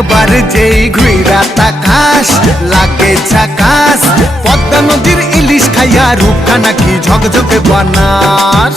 একবার যেই ঘুইরা তাকাস লাগে ঝাকাস পদ্মা নদীর ইলিশ খাইয়া রুখা নাকি ঝকঝকে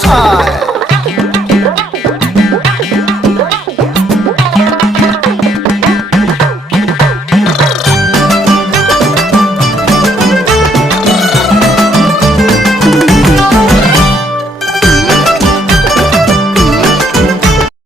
হায়।